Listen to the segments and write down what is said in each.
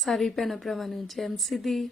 ਸਾਰੇ ਭੈਣਾਂ ਭਰਾਵਾਂ ਨੂੰ ਜੈ ਮਸੀਹ ਦੀ।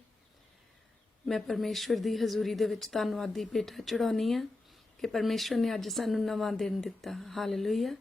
ਮੈਂ ਪਰਮੇਸ਼ਵਰ ਦੀ ਹਜ਼ੂਰੀ ਦੇ ਵਿੱਚ ਧੰਨਵਾਦੀ ਭੇਟਾ ਚੜਾਉਣੀ ਆ ਕਿ ਪਰਮੇਸ਼ਵਰ ਨੇ ਅੱਜ ਸਾਨੂੰ ਨਵਾਂ ਦਿਨ ਦਿੱਤਾ। ਹਾਲੇਲੂਇਆ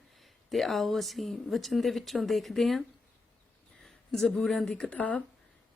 ਤੇ ਆਓ ਅਸੀਂ ਵਚਨ ਦੇ ਵਿੱਚੋਂ ਦੇਖਦੇ ਹਾਂ। ਜ਼ਬੂਰਾਂ ਦੀ ਕਿਤਾਬ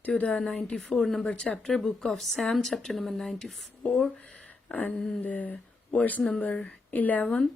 ਤੇ ਉਹਦਾ 94 number chapter book of psalm chapter number 94 and verse number 11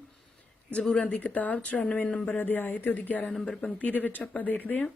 ਜ਼ਬੂਰਾਂ ਦੀ ਕਿਤਾਬ 94 ਨੰਬਰ ਅਧਿਆਇ ਤੇ ਉਹਦੀ 11 ਨੰਬਰ ਪੰਕਤੀ ਦੇ ਵਿੱਚ ਆਪਾਂ ਦੇਖਦੇ ਹਾਂ।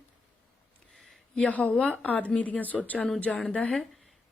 ਯਹੋਵਾ ਆਦਮੀ ਦੀਆਂ ਸੋਚਾਂ ਨੂੰ ਜਾਣਦਾ ਹੈ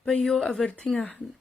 ਭਈ ਉਹ ਅਵਰਥੀਆਂ ਹਨ।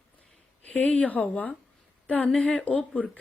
ਹੇ ਯਹੋਵਾ, ਧੰਨ ਹੈ ਉਹ ਪੁਰਖ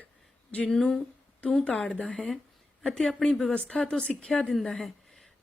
ਜਿਹਨੂੰ ਤੂੰ ਤਾੜਦਾ ਹੈ ਅਤੇ ਆਪਣੀ ਵਿਵਸਥਾ ਤੋਂ ਸਿੱਖਿਆ ਦਿੰਦਾ ਹੈ,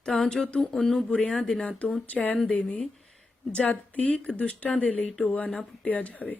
ਤਾਂ ਜੋ ਤੂੰ ਉਹਨੂੰ ਬੁਰਿਆਂ ਦਿਨਾਂ ਤੋਂ ਚੈਨ ਦੇਵੇਂ, ਜਦ ਤੀਕ ਦੁਸ਼ਟਾਂ ਦੇ ਲਈ ਟੋਆ ਨਾ ਪੁੱਟਿਆ ਜਾਵੇ।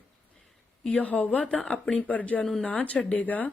ਯਹੋਵਾ ਤਾਂ ਆਪਣੀ ਪਰਜਾ ਨੂੰ ਨਾ ਛੱਡੇਗਾ,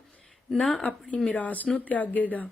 ਨਾ ਆਪਣੀ ਮਿਰਾਸ ਨੂੰ ਤਿਆਗੇਗਾ।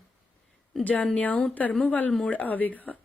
ਜਾਂ ਨਿਆਂ ਧਰਮ ਵੱਲ ਮੁੜ ਆਵੇਗਾ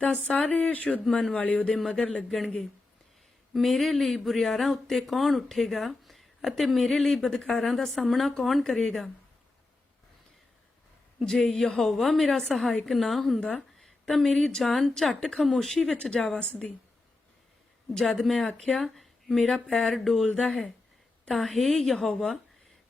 ਤਾਂ ਸਾਰੇ ਸ਼ੁੱਧ ਮਨ ਵਾਲੇ ਉਹਦੇ ਮਗਰ ਲੱਗਣਗੇ। ਮੇਰੇ ਲਈ ਬੁਰਿਆਰਾਂ ਉੱਤੇ ਕੌਣ ਉੱਠੇਗਾ ਅਤੇ ਮੇਰੇ ਲਈ ਬਦਕਾਰਾਂ ਦਾ ਸਾਹਮਣਾ ਕੌਣ ਕਰੇਗਾ? ਜੇ ਯਹੋਵਾ ਮੇਰਾ ਸਹਾਇਕ ਨਾ ਹੁੰਦਾ, ਤਾਂ ਮੇਰੀ ਜਾਨ ਝੱਟ ਖਮੋਸ਼ੀ ਵਿੱਚ ਜਾ ਵਸਦੀ। ਜਦ ਮੈਂ ਆਖਿਆ, ਮੇਰਾ ਪੈਰ ਡੋਲਦਾ ਹੈ, ਤਾਂ ਹੇ ਯਹੋਵਾ,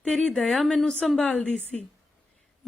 ਤੇਰੀ ਦਇਆ ਮੈਨੂੰ ਸੰਭਾਲਦੀ ਸੀ।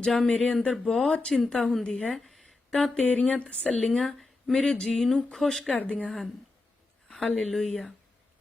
ਜਾਂ ਮੇਰੇ ਅੰਦਰ ਬਹੁਤ ਚਿੰਤਾ ਹੁੰਦੀ ਹੈ, ਤਾਂ ਤੇਰੀਆਂ ਤਸੱਲੀਆਂ ਮੇਰੇ ਜੀ ਨੂੰ ਖੁਸ਼ ਕਰਦੀਆਂ ਹਨ। ਹਾਲੇਲੂਇਆ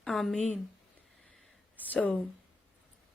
ਆਮੀਨ ਸੋ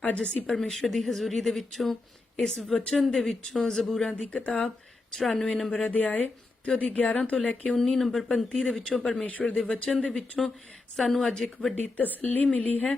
ਅੱਜ ਅਸੀਂ ਪਰਮੇਸ਼ਰ ਦੀ ਹਜ਼ੂਰੀ ਦੇ ਵਿੱਚੋਂ, ਇਸ ਵਚਨ ਦੇ ਵਿੱਚੋਂ ਜ਼ਬੂਰਾਂ ਦੀ ਕਿਤਾਬ 94 ਨੰਬਰ ਅਧਿਆਏ ਤੇ ਉਹਦੀ 11 ਤੋਂ ਲੈ ਕੇ 19 ਨੰਬਰ ਪੰਕਤੀ ਦੇ ਵਿੱਚੋਂ ਪਰਮੇਸ਼ਰ ਦੇ ਵਚਨ ਦੇ ਵਿੱਚੋਂ ਸਾਨੂੰ ਅੱਜ ਇੱਕ ਵੱਡੀ ਤਸੱਲੀ ਮਿਲੀ ਹੈ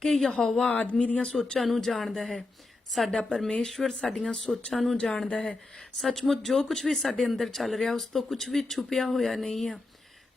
ਕਿ ਯਹੋਵਾ ਆਦਮੀ ਦੀਆਂ ਸੋਚਾਂ ਨੂੰ ਜਾਣਦਾ ਹੈ। ਸਾਡਾ ਪਰਮੇਸ਼ਵਰ ਸਾਡੀਆਂ ਸੋਚਾਂ ਨੂੰ ਜਾਣਦਾ ਹੈ। ਸੱਚਮੁੱਚ ਜੋ ਕੁਝ ਵੀ ਸਾਡੇ ਅੰਦਰ ਚੱਲ ਰਿਹਾ, ਉਸ ਤੋਂ ਕੁਝ ਵੀ ਛੁਪਿਆ ਹੋਇਆ ਨਹੀਂ ਆ।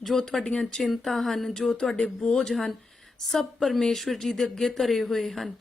ਜੋ ਤੁਹਾਡੀਆਂ ਚਿੰਤਾ ਹਨ, ਜੋ ਤੁਹਾਡੇ ਬੋਝ ਹਨ, ਸਭ ਪਰਮੇਸ਼ਵਰ ਜੀ ਦੇ ਅੱਗੇ ਧਰੇ ਹੋਏ ਹਨ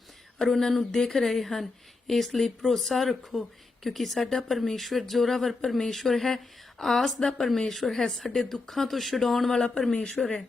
ਔਰ ਉਹਨਾਂ ਨੂੰ ਦੇਖ ਰਹੇ ਹਨ। ਇਸ ਲਈ ਭਰੋਸਾ ਰੱਖੋ, ਕਿਉਂਕਿ ਸਾਡਾ ਪਰਮੇਸ਼ਵਰ ਜੋਰਾਵਰ ਪਰਮੇਸ਼ਵਰ ਹੈ, ਆਸ ਦਾ ਪਰਮੇਸ਼ਵਰ ਹੈ, ਸਾਡੇ ਦੁੱਖਾਂ ਤੋਂ ਛੁਡਾਉਣ ਵਾਲਾ ਪਰਮੇਸ਼ਵਰ ਹੈ।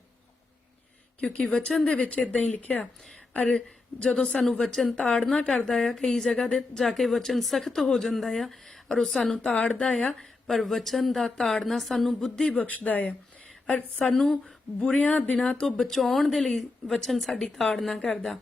ਕਿਉਂਕਿ ਵਚਨ ਦੇ ਵਿੱਚ ਇਦਾਂ ਹੀ ਲਿਖਿਆ, ਅਰ ਜਦੋਂ ਸਾਨੂੰ ਵਚਨ ਤਾੜਨਾ ਕਰਦਾ ਆ, ਕਈ ਜਗ੍ਹਾ ਦੇ ਜਾ ਕੇ ਵਚਨ ਸਖਤ ਹੋ ਜਾਂਦਾ ਆ ਔਰ ਉਹ ਸਾਨੂੰ ਤਾੜਦਾ ਆ, ਪਰ ਵਚਨ ਦਾ ਤਾੜਨਾ ਸਾਨੂੰ ਬੁੱਧੀ ਬਖਸ਼ਦਾ ਆ। ਔਰ ਸਾਨੂੰ ਬੁਰਿਆਂ ਦਿਨਾਂ ਤੋਂ ਬਚਾਉਣ ਦੇ ਲਈ ਵਚਨ ਸਾਡੀ ਤਾੜਨਾ ਕਰਦਾ।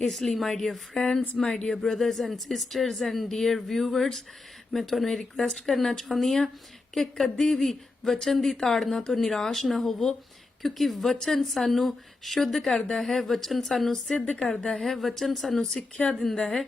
ਇਸ ਲਈ my dear friends my dear brothers and sisters and dear viewers ਮੈਂ ਤੁਹਾਨੂੰ ਇਹ ਰਿਕਵੈਸਟ ਕਰਨਾ ਚਾਹੁੰਦੀ ਆ ਕਿ ਕਦੀ ਵੀ ਵਚਨ ਦੀ ਤਾੜਨਾ ਤੋਂ ਨਿਰਾਸ਼ ਨਾ ਹੋਵੋ। ਕਿਉਂਕਿ ਵਚਨ ਸਾਨੂੰ ਸ਼ੁੱਧ ਕਰਦਾ ਹੈ, ਵਚਨ ਸਾਨੂੰ ਸਿੱਧ ਕਰਦਾ ਹੈ, ਵਚਨ ਸਾਨੂੰ ਸਿੱਖਿਆ ਦਿੰਦਾ ਹੈ।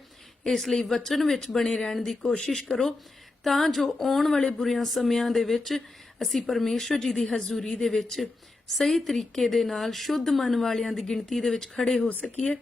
ਇਸ ਲਈ ਵਚਨ ਵਿੱਚ ਬਣੇ ਰਹਿਣ ਦੀ ਕੋਸ਼ਿਸ਼ ਕਰੋ। ਤਾਂ ਜੋ ਆਉਣ ਵਾਲੇ ਬੁਰਿਆਂ ਸਮਿਆਂ ਦੇ ਵਿੱਚ ਅਸੀਂ ਪਰਮੇਸ਼ਵਰ ਜੀ ਦੀ ਹਜ਼ੂਰੀ ਦੇ ਵਿੱਚ ਸਹੀ ਤਰੀਕੇ ਦੇ ਨਾਲ, ਸ਼ੁੱਧ ਮਨ ਵਾਲਿਆਂ ਦੀ ਗਿਣਤੀ ਦੇ ਵਿੱਚ ਖੜੇ ਹੋ ਸਕੀਏ।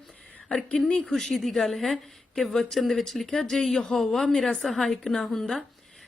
ਔਰ ਕਿੰਨੀ ਖੁਸ਼ੀ ਦੀ ਗੱਲ ਹੈ ਕਿ ਵਚਨ ਦੇ ਵਿੱਚ ਲਿਖਿਆ, ਜੇ ਯਹੋਵਾ ਮੇਰਾ ਸਹਾਇਕ ਨਾ ਹੁੰਦਾ,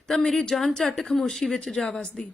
ਤਾਂ ਮੇਰੀ ਜਾਨ ਝੱਟ ਖਮੋਸ਼ੀ ਵਿੱਚ ਜਾ ਵਸਦੀ।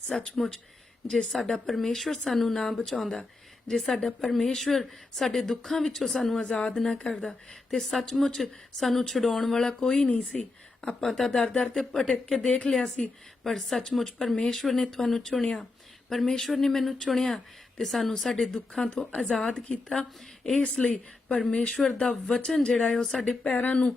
ਸੱਚਮੁੱਚ ਜੇ ਸਾਡਾ ਪਰਮੇਸ਼ਵਰ ਸਾਨੂੰ ਨਾ ਬਚਾਉਂਦਾ, ਜੇ ਸਾਡਾ ਪਰਮੇਸ਼ਵਰ ਸਾਡੇ ਦੁੱਖਾਂ ਵਿੱਚੋਂ ਸਾਨੂੰ ਆਜ਼ਾਦ ਨਾ ਕਰਦਾ, ਤੇ ਸੱਚਮੁੱਚ ਸਾਨੂੰ ਛੁਡਾਉਣ ਵਾਲਾ ਕੋਈ ਨਹੀਂ ਸੀ। ਆਪਾਂ ਤਾਂ ਦਰ-ਦਰ ਤੇ ਭਟਕ ਕੇ ਦੇਖ ਲਿਆ ਸੀ, ਪਰ ਸੱਚਮੁੱਚ ਪਰਮੇਸ਼ਵਰ ਨੇ ਤੁਹਾਨੂੰ ਚੁਣਿਆ। ਪਰਮੇਸ਼ਵਰ ਨੇ ਮੈਨੂੰ ਚੁਣਿਆ ਤੇ ਸਾਨੂੰ ਸਾਡੇ ਦੁੱਖਾਂ ਤੋਂ ਆਜ਼ਾਦ ਕੀਤਾ। ਇਸ ਲਈ ਪਰਮੇਸ਼ਵਰ ਦਾ ਵਚਨ ਜਿਹੜਾ ਹੈ, ਉਹ ਸਾਡੇ ਪੈਰਾਂ ਨੂੰ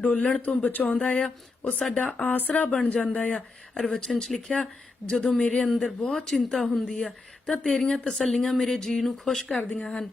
ਡੋਲਣ ਤੋਂ ਬਚਾਉਂਦਾ ਆ। ਉਹ ਸਾਡਾ ਆਸਰਾ ਬਣ ਜਾਂਦਾ ਆ। ਅਰ ਵਚਨ 'ਚ ਲਿਖਿਆ, ਜਦੋਂ ਮੇਰੇ ਅੰਦਰ ਬਹੁਤ ਚਿੰਤਾ ਹੁੰਦੀ ਆ, ਤਾਂ ਤੇਰੀਆਂ ਤਸੱਲੀਆਂ ਮੇਰੇ ਜੀ ਨੂੰ ਖੁਸ਼ ਕਰਦੀਆਂ ਹਨ।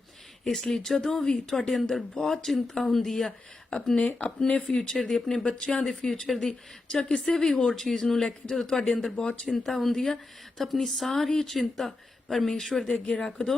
ਇਸ ਲਈ ਜਦੋਂ ਵੀ ਤੁਹਾਡੇ ਅੰਦਰ ਬਹੁਤ ਚਿੰਤਾ ਹੁੰਦੀ ਆ, ਆਪਣੇ ਆਪਣੇ ਫਿਊਚਰ ਦੀ, ਆਪਣੇ ਬੱਚਿਆਂ ਦੇ ਫਿਊਚਰ ਦੀ ਜਾਂ ਕਿਸੇ ਵੀ ਹੋਰ ਚੀਜ਼ ਨੂੰ ਲੈ ਕੇ ਜਦੋਂ ਤੁਹਾਡੇ ਅੰਦਰ ਬਹੁਤ ਚਿੰਤਾ ਹੁੰਦੀ ਆ, ਤਾਂ ਆਪਣੀ ਸਾਰੀ ਚਿੰਤਾ ਪਰਮੇਸ਼ਵਰ ਦੇ ਅੱਗੇ ਰੱਖ ਦੋ।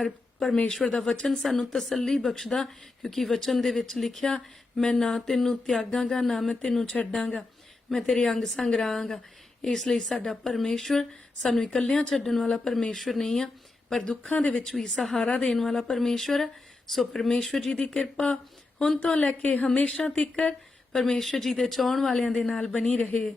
ਔਰ ਪਰਮੇਸ਼ਵਰ ਦਾ ਵਚਨ ਸਾਨੂੰ ਤਸੱਲੀ ਬਖਸ਼ਦਾ, ਕਿਉਂਕਿ ਵਚਨ ਦੇ ਵਿੱਚ ਲਿਖਿਆ, ਮੈਂ ਨਾ ਤੈਨੂੰ ਤਿਆਗਾਂਗਾ, ਨਾ ਮੈਂ ਤੈਨੂੰ ਛੱਡਾਂਗਾ। ਮੈਂ ਤੇਰੇ ਅੰਗ ਸੰਗ ਰਹਾਂਗਾ ਇਸ ਲਈ ਸਾਡਾ ਪਰਮੇਸ਼ਵਰ ਸਾਨੂੰ ਇਕੱਲਿਆਂ ਛੱਡਣ ਵਾਲਾ ਪਰਮੇਸ਼ਵਰ ਨਹੀਂ ਆ, ਪਰ ਦੁੱਖਾਂ ਦੇ ਵਿੱਚ ਵੀ ਸਹਾਰਾ ਦੇਣ ਵਾਲਾ ਪਰਮੇਸ਼ਵਰ ਹੈ ਸੋ ਪਰਮੇਸ਼ਵਰ ਜੀ ਦੀ ਕਿਰਪਾ ਹੁਣ ਤੋਂ ਲੈ ਕੇ ਹਮੇਸ਼ਾ ਤੀਕਰ ਪਰਮੇਸ਼ਵਰ ਜੀ ਦੇ ਚਾਹਣ ਵਾਲਿਆਂ ਦੇ ਨਾਲ ਬਣੀ ਰਹੇ।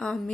ਆਮੀਨ।